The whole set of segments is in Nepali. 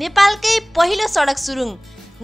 नेपालकै पहिलो सडक सुरुङ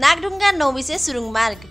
नागढुङ्गा नौबिसे सुरुङ मार्ग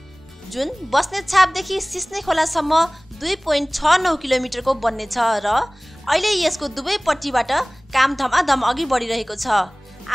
जुन बस्नेत छापदेखि सिस्ने खोलासम्म दुई पोइन्ट छ नौ किलोमिटरको बन्नेछ र अहिले यसको दुवैपट्टिबाट काम धमाधम अघि बढिरहेको छ।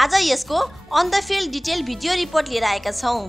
आज यसको on the field detail video report लिएर आएका छौँ।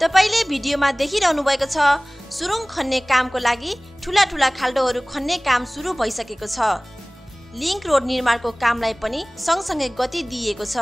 तपाईँले भिडियोमा देखिरहनु भएको छ सुरुङ खन्ने कामको लागि ठुला ठुला खाल्डोहरू खन्ने काम सुरु भइसकेको छ। लिङ्क रोड निर्माणको कामलाई पनि सँगसँगै गति दिइएको छ।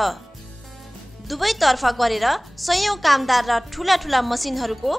दुवैतर्फ गरेर सयौँ कामदार र ठुला ठुला मसिनहरूको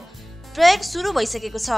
प्रयोग सुरु भइसकेको छ।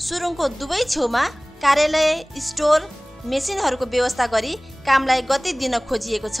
सुरुङको दुवै छेउमा कार्यालय स्टोर मेसिनहरूको व्यवस्था गरी कामलाई गति दिन खोजिएको छ।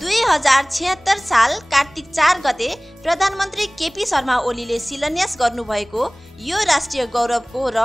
दुई हजार छिहत्तर साल कार्तिक चार गते प्रधानमन्त्री केपी शर्मा ओलीले शिलान्यास गर्नुभएको यो राष्ट्रिय गौरवको र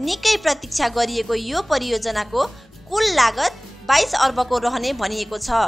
निकै प्रतीक्षा गरिएको यो परियोजनाको कुल लागत बाइस अर्बको रहने भनिएको छ।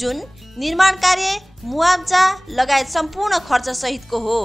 जुन निर्माण कार्य मुआब्जा लगायत सम्पूर्ण खर्च सहितको हो।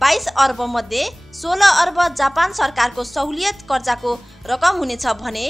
बाइस अर्ब मध्ये सोह्र अर्ब जापान सरकारको सहुलियत कर्जाको रकम हुनेछ भने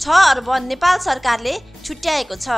छ अर्ब नेपाल सरकारले छुट्याएको छ।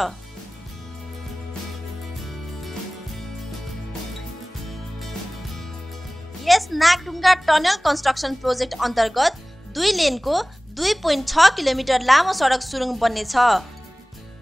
नागढुङ्गा टनल कन्स्ट्रक्सन प्रोजेक्ट अन्तर्गत दुई लेनको दुई पोइन्ट छ किलोमिटर लामो सडक सुरुङ बन्नेछ।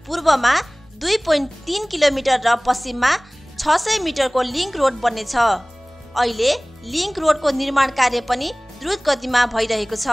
पूर्वमा दुई पोइन्ट तिन किलोमिटर र पश्चिममा छ सय मिटरको लिङ्क रोड बन्नेछ। अहिले लिङ्क रोडको निर्माण कार्य पनि द्रुत गतिमा भइरहेको छ।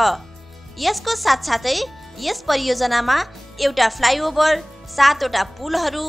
यसको साथसाथै यस परियोजनामा एउटा फ्लाइओभर सातवटा पुलहरू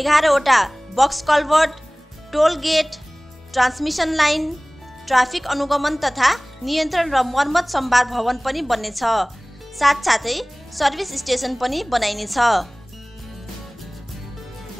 एघारवटा box culvert toll gate transmission line traffic अनुगमन तथा नियन्त्रण र मर्मत सम्भार भवन पनि बन्नेछ। साथसाथै सर्भिस स्टेसन पनि बनाइनेछ।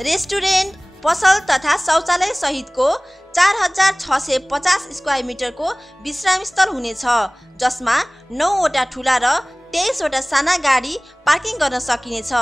रेस्टुरेन्ट पसल तथा शौचालय सहितको चार हजार छ सय पचास स्क्वायर मिटरको विश्रामस्थल हुनेछ जसमा नौवटा ठुला र तेइसवटा साना गाडी पार्किङ गर्न सकिनेछ।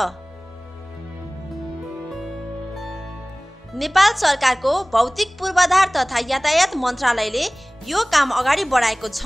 नेपाल सरकारको भौतिक पूर्वाधार तथा यातायात मन्त्रालयले यो काम अगाडि बढाएको छ।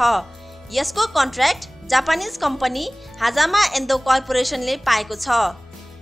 यसको contract Japanese company Hazama Ando कर्पोरेसनले पाएको छ।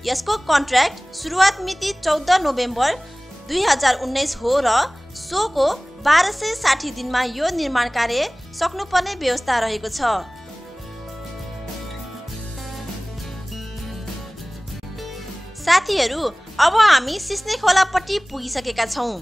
यसको कन्ट्र्याक्ट सुरुवात मिति चौध नोभेम्बर दुई हजार उन्नाइस हो र सोको बाह्र सय साठी दिनमा यो निर्माण कार्य सक्नुपर्ने व्यवस्था रहेको छ। साथीहरू अब हामी सिस्ने खोलापट्टि पुगिसकेका छौँ।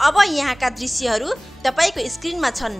अब यहाँका दृश्यहरू तपाईँको स्क्रिनमा छन्।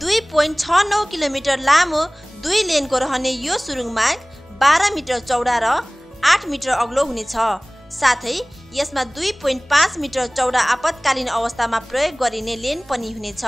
दुई पोइन्ट छ नौ किलोमिटर लामो दुई लेनको रहने यो सुरुङ मार्ग बाह्र मिटर चौडा र आठ मिटर अग्लो हुनेछ। साथै यसमा दुई पोइन्ट पाँच मिटर चौडा आपतकालीन अवस्थामा प्रयोग गरिने लेन पनि हुनेछ।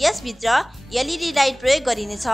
यसभित्र एलइडी लाइट प्रयोग गरिनेछ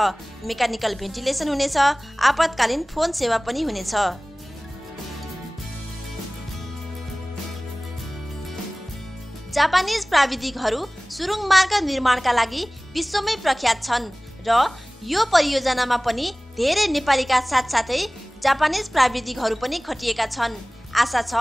मेकानिकल भेन्टिलेसन हुनेछ आपतकालीन फोन सेवा पनि हुनेछ। जापानिज प्राविधिकहरू सुरुङ मार्ग निर्माणका लागि विश्वमै प्रख्यात छन् र यो परियोजनामा पनि धेरै नेपालीका साथसाथै जापानिज प्राविधिकहरू पनि खटिएका छन्। आशा छ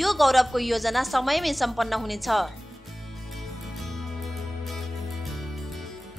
यो गौरवको योजना समयमै सम्पन्न हुनेछ।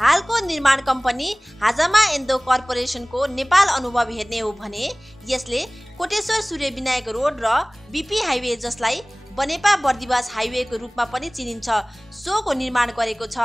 हालको निर्माण कम्पनी हाजामा एन्डो कर्पोरेसनको नेपाल अनुभव हेर्ने हो भने यसले कोटेश्वर सूर्य विनायक रोड र बिपी हाइवे जसलाई बनेपा बर्दिवास हाइवेको रूपमा पनि चिनिन्छ। सोको निर्माण गरेको छ।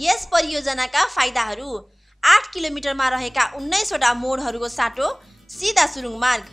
यस परियोजनाका फाइदाहरू आठ किलोमिटरमा रहेका उन्नाइसवटा मोडहरूको साटो सिधा सुरुङ मार्ग।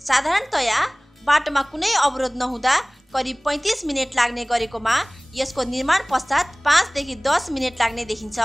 साधारणतया बाटोमा कुनै अवरोध नहुँदा करिब पैँतिस मिनट लाग्ने गरेकोमा यसको निर्माण पश्चात पाँचदेखि दस मिनट लाग्ने देखिन्छ।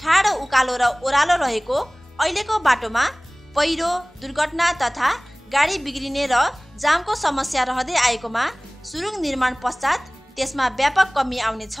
ठाडो उकालो र ओह्रालो रहेको अहिलेको बाटोमा पहिरो दुर्घटना तथा गाडी बिग्रिने र जामको समस्या रहँदै आएकोमा सुरुङ निर्माण पश्चात त्यसमा व्यापक कमी आउनेछ।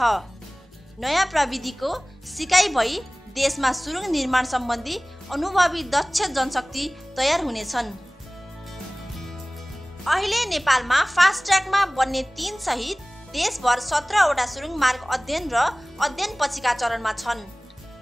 नयाँ प्रविधिको सिकाइ भई देशमा सुरुङ निर्माण सम्बन्धी अनुभवी दक्ष जनशक्ति तयार हुनेछन्। अहिले नेपालमा फास्ट ट्र्याकमा बन्ने तिन सहित देशभर सत्रवटा सुरुङ मार्ग अध्ययन र अध्ययन पछिका चरणमा छन्।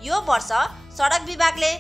यो वर्ष सडक विभागले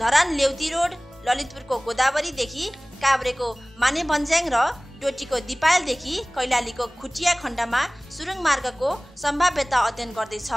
धरान लेउती रोड ललितपुरको गोदावरीदेखि काभ्रेको मानेभन्ज्याङ र डोटीको दिपायलदेखि कैलालीको खुटिया खण्डमा सुरुङ मार्गको सम्भाव्यता अध्ययन गर्दैछ।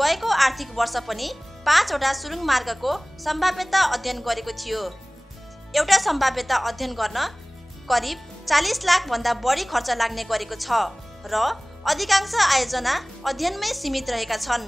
गएको आर्थिक वर्ष पनि पाँचवटा सुरुङ मार्गको सम्भाव्यता अध्ययन गरेको थियो। एउटा सम्भाव्यता अध्ययन गर्न करिब चालिस लाखभन्दा बढी खर्च लाग्ने गरेको छ र अधिकांश आयोजना अध्ययनमै सीमित रहेका छन्।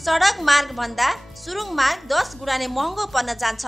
सडक मार्गभन्दा सुरुङ मार्ग दस गुणा नै महँगो पर्न जान्छ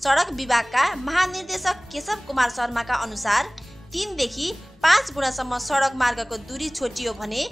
सडक विभागका महानिर्देशक केशव कुमार शर्माका अनुसार तिनदेखि पाँच गुणासम्म सडक मार्गको दूरी छोटियो भने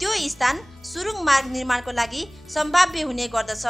त्यो स्थान सुरुङ मार्ग निर्माणको लागि सम्भाव्य हुने गर्दछ।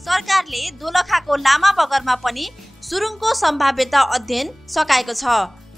सरकारले दोलखाको लामा बगरमा पनि सुरुङको सम्भाव्यता अध्ययन सकाएको छ।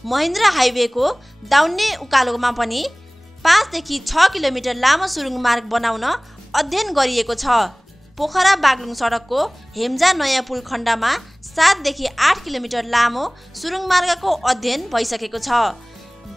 महेन्द्र हाइवेको दाउन्ने उकालोमा पनि पाँचदेखि छ किलोमिटर लामो सुरुङ मार्ग बनाउन अध्ययन गरिएको छ। पोखरा बागलुङ सडकको हेम्जा नयाँ पुल खण्डमा सातदेखि आठ किलोमिटर लामो सुरुङ मार्गको अध्ययन भइसकेको छ।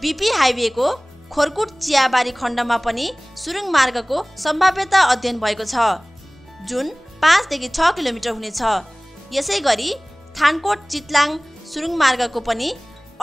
बिपी हाइवेको खोरकुट चियाबारी खण्डमा पनि सुरुङ मार्गको सम्भाव्यता अध्ययन भएको छ। जुन पाँचदेखि छ किलोमिटर हुनेछ यसै गरी थानकोट चितलाङ सुरुङ मार्गको पनि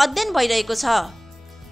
अध्ययन भइरहेको छ।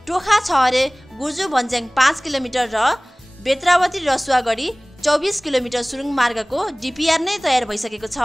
टोखा छहरे गुर्जु भन्ज्याङ पाँच किलोमिटर र बेत्रावती रसुवागढी चौबिस किलोमिटर सुरुङ मार्गको डिपिआर नै तयार भइसकेको छ।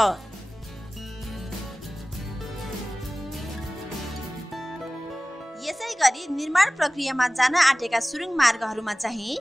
यसै गरी निर्माण प्रक्रियामा जान आँटेका सुरुङ मार्गहरूमा चाहिँ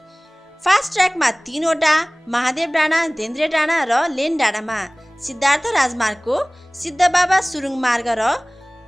फास्ट ट्र्याकमा तिनवटा महादेव डाँडा धेन्द्रे डाँडा र लेन डाँडामा सिद्धार्थ राजमार्गको सिद्धबाबा सुरुङ मार्ग र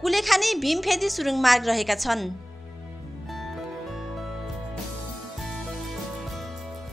कुलेखानी भीमफेदी सुरुङ मार्ग रहेका छन्।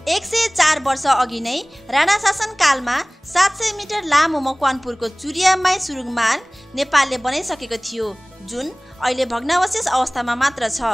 एक सय चार वर्ष अघि नै राणा शासन कालमा सात सय मिटर लामो मकवानपुरको चुरियामाई सुरुङ मार्ग नेपालले बनाइसकेको थियो जुन अहिले भग्नावशेष अवस्थामा मात्र छ।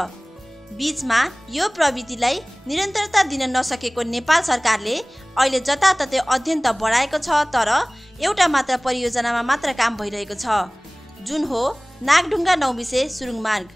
बीचमा यो प्रविधिलाई निरन्तरता दिन नसकेको नेपाल सरकारले अहिले जताततै अध्ययन त बढाएको छ तर एउटा मात्र परियोजनामा मात्र काम भइरहेको छ। जुन हो नागढुङ्गा नौबिसे सुरुङ मार्ग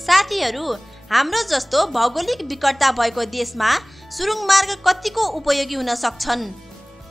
साथीहरू हाम्रो जस्तो भौगोलिक विकटता भएको देशमा सुरुङ मार्ग कतिको उपयोगी हुन सक्छन्?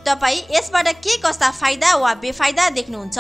तपाईँ यसबाट के कस्ता फाइदा वा बेफाइदा देख्नुहुन्छ?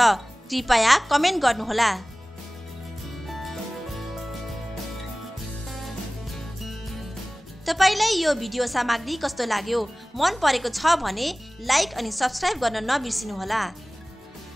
कृपया कमेन्ट गर्नुहोला। तपाईँलाई यो भिडियो सामग्री कस्तो लाग्यो मन परेको छ भने लाइक अनि सब्सक्राइब गर्न नबिर्सिनुहोला।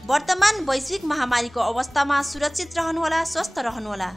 वर्तमान वैश्विक महामारीको अवस्थामा सुरक्षित रहनुहोला स्वस्थ रहनुहोला।